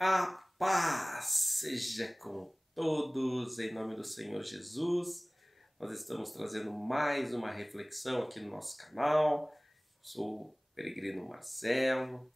A paz seja com todos, em nome do Senhor Jesus. Nós estamos trazendo mais uma reflexão aqui no nosso canal. Sou o Peregrino Marcelo,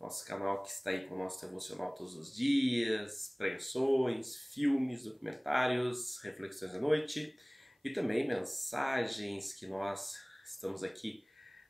nosso canal que está aí com o nosso devocional todos os dias, pregações, filmes, documentários, reflexões à noite e também mensagens que nós estamos aqui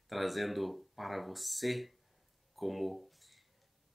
trazendo para você como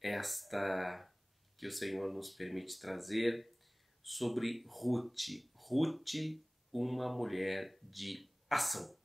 esta que o Senhor nos permite trazer sobre Ruth. Ruth, uma mulher de ação.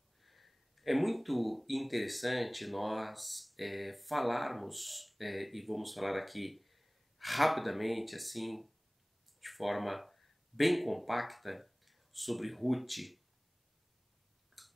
É muito interessante nós é, falarmos, é, e vamos falar aqui rapidamente, assim, de forma bem compacta, sobre Ruth,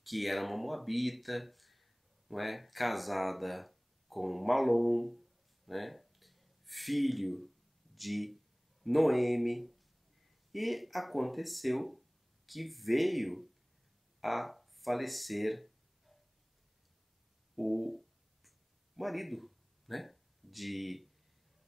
que era uma moabita, não é? casada com Malom, né? filho de Noemi, e aconteceu que veio a falecer o marido né, de,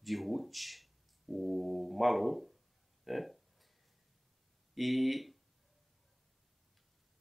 de Ruth, o Malom, né? e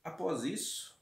após isso,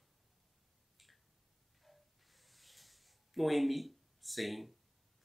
Noemi sem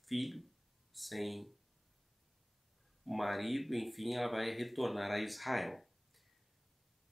filho, sem marido, enfim, ela vai retornar a Israel.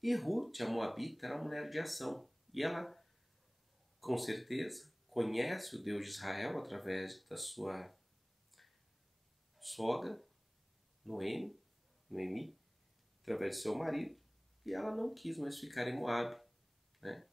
E Ruth, a Moabita, era uma mulher de ação. E ela, com certeza, conhece o Deus de Israel através da sua sogra, Noemi, Noemi, através de seu marido, e ela não quis mais ficar em Moab, né?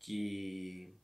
que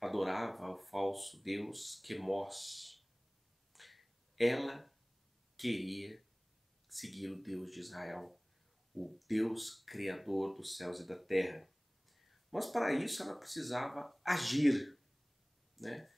adorava o falso Deus Quemos. Ela queria seguir o Deus de Israel, o Deus criador dos céus e da terra. Mas para isso ela precisava agir, né?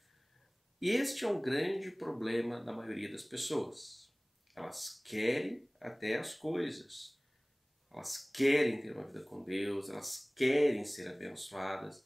E este é um grande problema da maioria das pessoas. Elas querem até as coisas. Elas querem ter uma vida com Deus, elas querem ser abençoadas,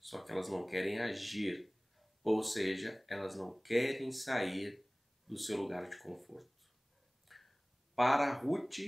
só que elas não querem agir, ou seja, elas não querem sair do seu lugar de conforto. Para Ruth,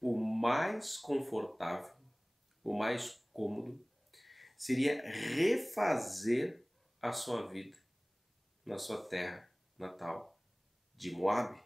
o mais confortável, o mais cômodo, seria refazer a sua vida na sua terra natal de Moab.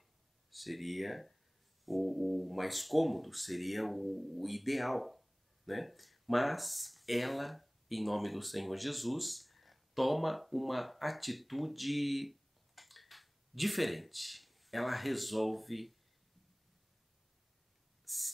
Seria o, o mais cômodo, seria o, o ideal, né? Mas ela em nome do Senhor Jesus, toma uma atitude diferente. Ela resolve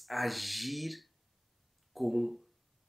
agir com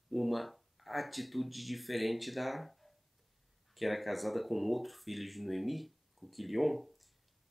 uma atitude diferente da que era casada com outro filho de Noemi, com Quilion,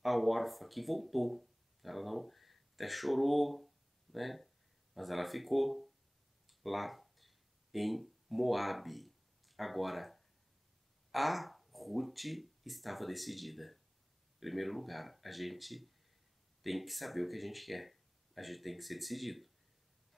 a órfã que voltou. Ela não até chorou, né? Mas ela ficou lá em Moabe. Agora, a Ruth estava decidida. Primeiro lugar, a gente tem que saber o que a gente quer. A gente tem que ser decidido.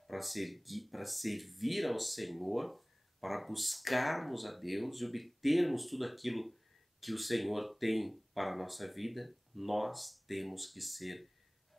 Para servir, para servir ao Senhor, para buscarmos a Deus e obtermos tudo aquilo que o Senhor tem para a nossa vida, nós temos que ser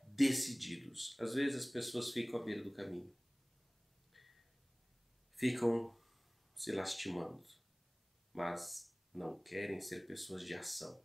decididos. Às vezes as pessoas ficam à beira do caminho. Ficam se lastimando, mas não querem ser pessoas de ação,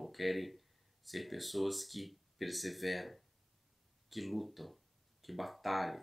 não querem ser pessoas que perseveram, que lutam, que batalham,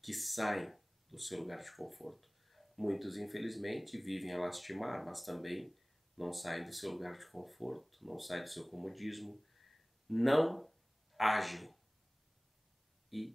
que saem do seu lugar de conforto. Muitos, infelizmente, vivem a lastimar, mas também não saem do seu lugar de conforto, não saem do seu comodismo, não agem. E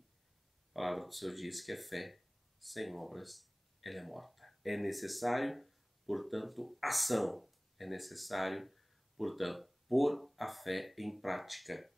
a palavra do Senhor diz que é fé sem obras, ela é morta. É necessário, portanto, ação. É necessário, portanto, pôr a fé em prática.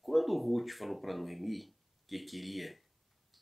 Quando Ruth falou para Noemi que queria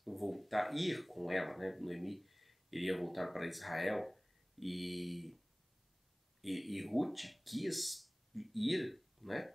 voltar, ir com ela, né? Noemi iria voltar para Israel e, e, e Ruth quis ir, né?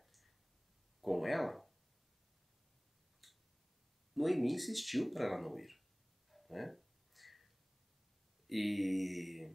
Com ela. Noemi insistiu para ela não ir, né? E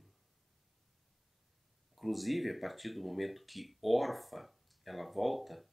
inclusive a partir do momento que Orfa ela volta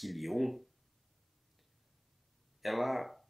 Quilion, ela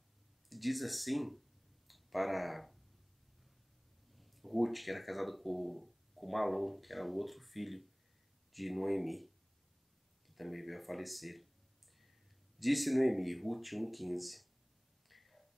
diz assim para Ruth, que era casada com, com Malom, que era o outro filho de Noemi, que também veio a falecer. Disse Noemi, Ruth 1,15: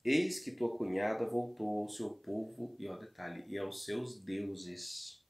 Eis que tua cunhada voltou ao seu povo, e ó detalhe, e aos seus deuses.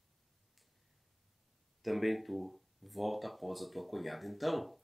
Também tu volta após a tua cunhada. Então,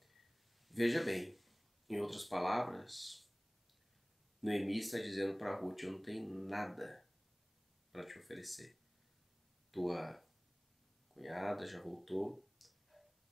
veja bem, em outras palavras, Noemi está dizendo para Ruth: Eu não tenho nada para te oferecer. Tua cunhada já voltou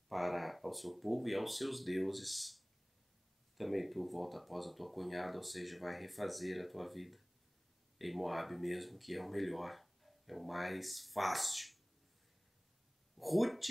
para ao seu povo e aos seus deuses também tu volta após a tua cunhada, ou seja, vai refazer a tua vida em Moab mesmo, que é o melhor, é o mais fácil. Ruth,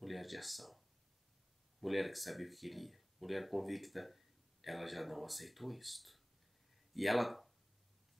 mulher de ação, mulher que sabia o que queria, mulher convicta, ela já não aceitou isto. E ela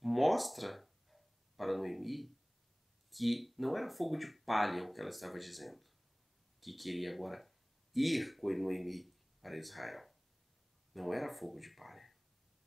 mostra para Noemi que não era fogo de palha o que ela estava dizendo, que queria agora ir com Noemi para Israel. Não era fogo de palha,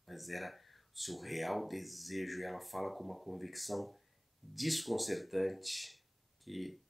mas era o seu real desejo. E ela fala com uma convicção desconcertante que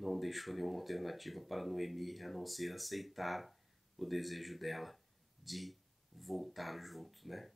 não deixou nenhuma alternativa para Noemi a não ser aceitar o desejo dela de voltar junto, né?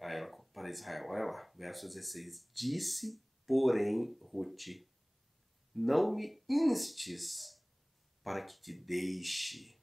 A ela para Israel. Olha lá, verso 16. Disse, porém, Ruth, não me instes para que te deixe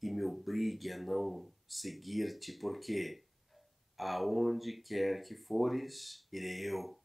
e me obrigue a não seguir-te, porque aonde quer que fores, irei eu.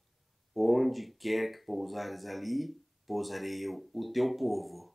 Onde quer que pousares ali, pousarei eu. O teu povo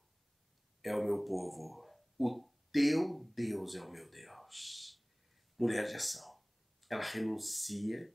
é o meu povo. O teu Deus é o meu Deus. Mulher de ação. Ela renuncia.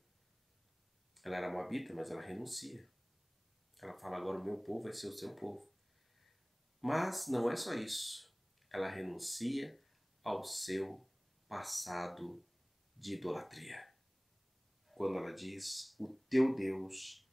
Ela era moabita, mas ela renuncia. Ela fala agora o meu povo vai ser o seu povo. Mas não é só isso ela renuncia ao seu passado de idolatria. Quando ela diz: O teu Deus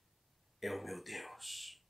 é o meu Deus.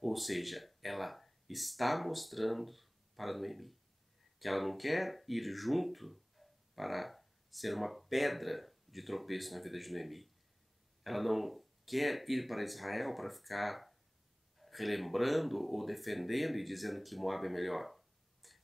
Ou seja, ela está mostrando para Noemi que ela não quer ir junto para ser uma pedra de tropeço na vida de Noemi. Ela não quer ir para Israel para ficar relembrando ou defendendo e dizendo que Moab é melhor.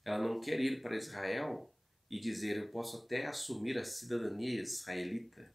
Ela não quer ir para Israel e dizer: Eu posso até assumir a cidadania israelita,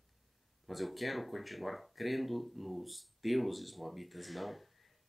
mas eu quero continuar crendo nos deuses moabitas. Não.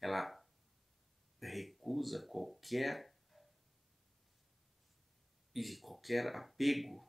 Ela recusa qualquer e qualquer apego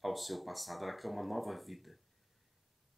ao seu passado. Ela quer uma nova vida.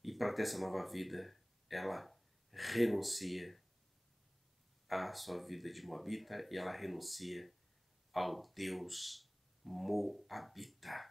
E para ter essa nova vida, ela renuncia à sua vida de moabita e ela renuncia ao Deus Moabita.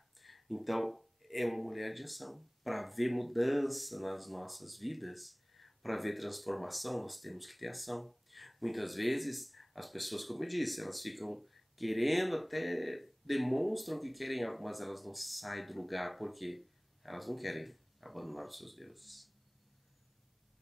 Então, é uma mulher de ação. Para ver mudança nas nossas vidas, para ver transformação, nós temos que ter ação. Muitas vezes, as pessoas, como eu disse, elas ficam querendo, até demonstram que querem algo, mas elas não saem do lugar, porque elas não querem abandonar os seus deuses.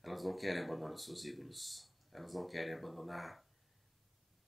Elas não querem abandonar os seus ídolos. Elas não querem abandonar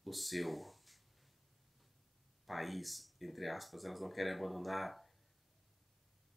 o seu país, entre aspas, elas não querem abandonar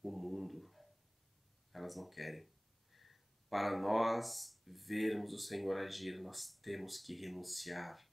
o mundo. Elas não querem. Para nós vermos o Senhor agir, nós temos que renunciar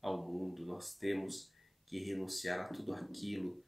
ao mundo, nós temos que renunciar a tudo aquilo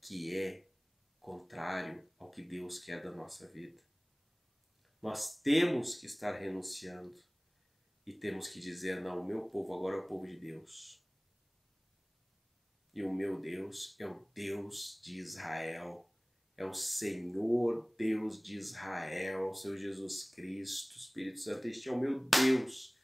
que é contrário ao que Deus quer da nossa vida. Nós temos que estar renunciando e temos que dizer: não, o meu povo agora é o povo de Deus. E o meu Deus é o Deus de Israel, é o Senhor Deus de Israel, seu Jesus Cristo, Espírito Santo. Este é o meu Deus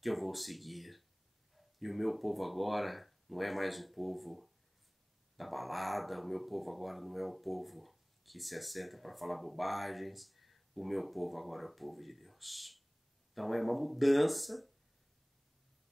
que eu vou seguir. E o meu povo agora não é mais o povo da balada, o meu povo agora não é o povo que se assenta para falar bobagens, o meu povo agora é o povo de Deus. Então é uma mudança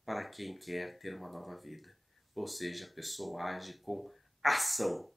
para quem quer ter uma nova vida ou seja, a pessoa age com ação,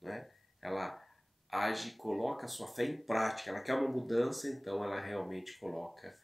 né? Ela age, coloca a sua fé em prática, ela quer uma mudança, então ela realmente coloca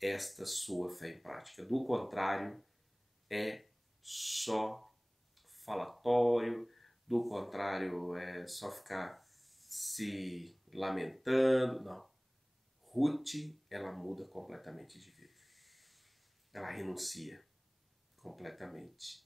esta sua fé em prática. Do contrário, é só falatório, do contrário, é só ficar se lamentando. Não. Ruth, ela muda completamente de vida. Ela renuncia completamente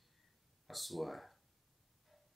a sua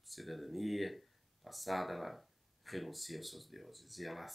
cidadania passada, ela renuncia aos seus deuses. E ela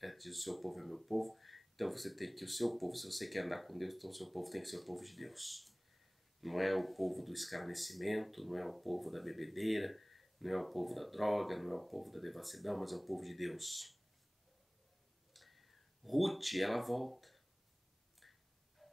é, diz: o seu povo é meu povo. Então você tem que, o seu povo, se você quer andar com Deus, então o seu povo tem que ser o povo de Deus. Não é o povo do escarnecimento, não é o povo da bebedeira, não é o povo da droga, não é o povo da devassidão, mas é o povo de Deus. Ruth, ela volta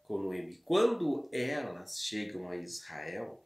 com Noemi. Quando elas chegam a Israel,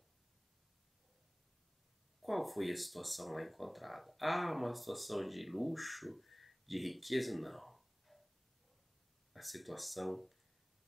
qual foi a situação lá encontrada? Ah, uma situação de luxo, de riqueza? Não. A situação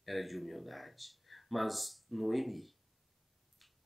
era de humildade. Mas Noemi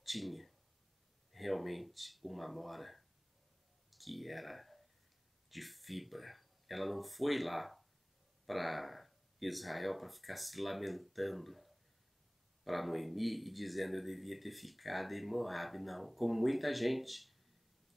tinha realmente uma nora que era de fibra. Ela não foi lá para Israel para ficar se lamentando para Noemi e dizendo eu devia ter ficado em Moab, não. Como muita gente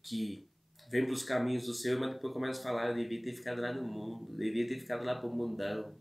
que vem para os caminhos do Senhor, mas depois começa a falar eu devia ter ficado lá no mundo, devia ter ficado lá para o mundão,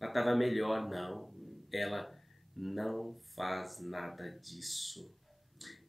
ela estava melhor, não. Ela não faz nada disso.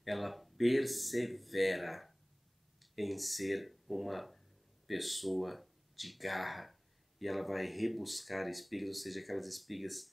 Ela persevera em ser uma pessoa de garra e ela vai rebuscar espigas, ou seja, aquelas espigas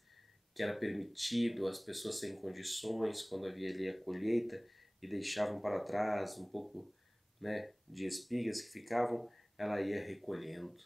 que era permitido às pessoas sem condições quando havia ali a colheita e deixavam para trás um pouco né, de espigas que ficavam, ela ia recolhendo.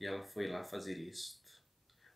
E ela foi lá fazer isso.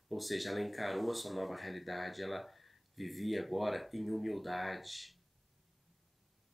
Ou seja, ela encarou a sua nova realidade, ela vivia agora em humildade,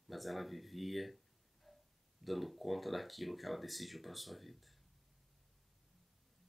mas ela vivia dando conta daquilo que ela decidiu para sua vida.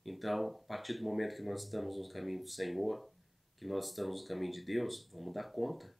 Então, a partir do momento que nós estamos no caminho do Senhor, que nós estamos no caminho de Deus, vamos dar conta.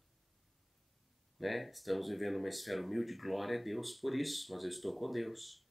Né? Estamos vivendo uma esfera humilde, glória a Deus por isso, mas eu estou com Deus.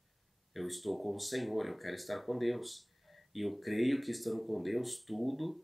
Eu estou com o Senhor, eu quero estar com Deus. E eu creio que estando com Deus, tudo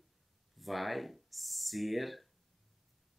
vai ser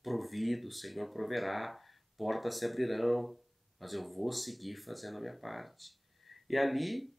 provido, o Senhor proverá, portas se abrirão, mas eu vou seguir fazendo a minha parte. E ali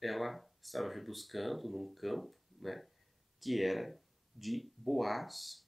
ela estava rebuscando num campo, né, que era de Boaz,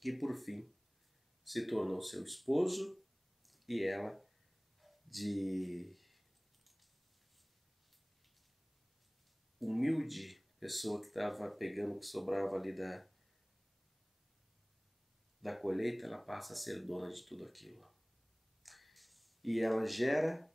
que por fim se tornou seu esposo e ela de humilde pessoa que estava pegando o que sobrava ali da da colheita, ela passa a ser dona de tudo aquilo e ela gera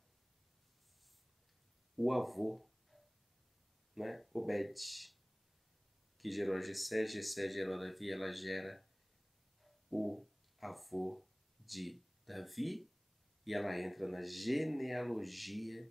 o avô, né? Obed, que gerou Gessé, Gessé gerou Davi, ela gera o avô de Davi e ela entra na genealogia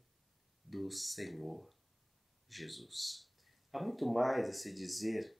do Senhor Jesus. Há muito mais a se dizer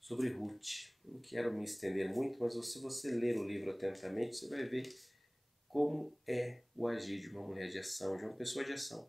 sobre Ruth. Não quero me estender muito, mas se você ler o livro atentamente, você vai ver como é o agir de uma mulher de ação, de uma pessoa de ação.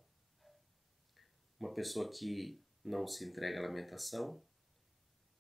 Uma pessoa que não se entrega à lamentação,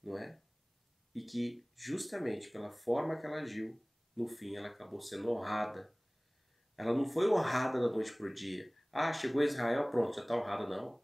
não é? E que, justamente pela forma que ela agiu, no fim ela acabou sendo honrada. Ela não foi honrada da noite para o dia. Ah, chegou a Israel, pronto, já está honrada. Não.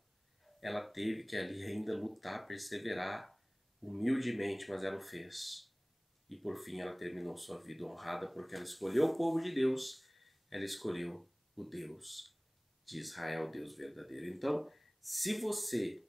Ela teve que ali ainda lutar, perseverar, humildemente, mas ela o fez. E por fim ela terminou sua vida honrada porque ela escolheu o povo de Deus ela escolheu o Deus de Israel, Deus verdadeiro. Então, se você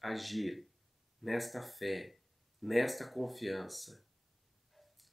agir nesta fé, nesta confiança,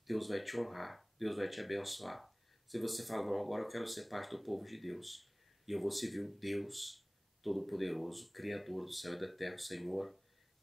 Deus vai te honrar, Deus vai te abençoar. Se você fala, não, agora eu quero ser parte do povo de Deus e eu vou servir o Deus Todo-Poderoso, Criador do céu e da terra, o Senhor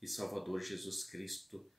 e Salvador Jesus Cristo.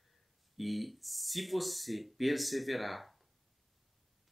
E se você perseverar,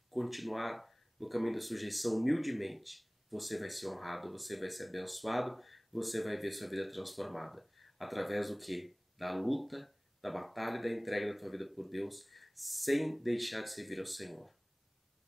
continuar no caminho da sujeição humildemente, você vai ser honrado, você vai ser abençoado, você vai ver sua vida transformada. Através do que? Da luta, da batalha e da entrega da tua vida por Deus, sem deixar de servir ao Senhor.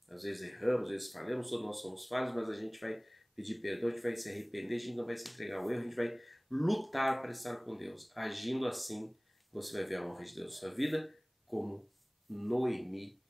Às vezes erramos, às vezes falhamos, todos nós somos falhos, mas a gente vai pedir perdão, a gente vai se arrepender, a gente não vai se entregar ao erro, a gente vai lutar para estar com Deus. Agindo assim, você vai ver a honra de Deus na sua vida, como Noemi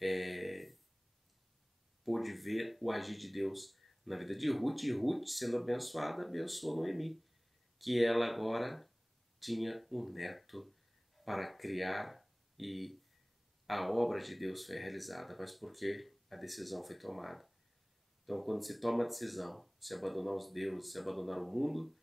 é, pôde ver o agir de Deus na vida de Ruth, e Ruth, sendo abençoada, abençoou Noemi, que ela agora tinha um neto para criar e a obra de Deus foi realizada, mas porque a decisão foi tomada. Então, quando se toma a decisão, se abandonar os deuses, se abandonar o mundo,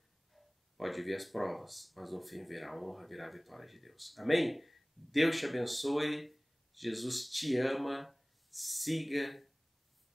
pode ver as provas, mas no fim verá a honra, verá a vitória de Deus. Amém? Deus te abençoe, Jesus te ama, siga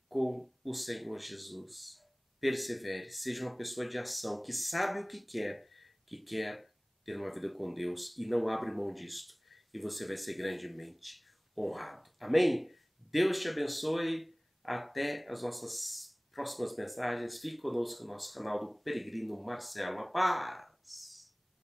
com o Senhor Jesus. Persevere, seja uma pessoa de ação, que sabe o que quer, que quer ter uma vida com Deus e não abre mão disto. E você vai ser grandemente honrado. Amém? Deus te abençoe. Até as nossas próximas mensagens. Fique conosco no nosso canal do Peregrino Marcelo. A paz!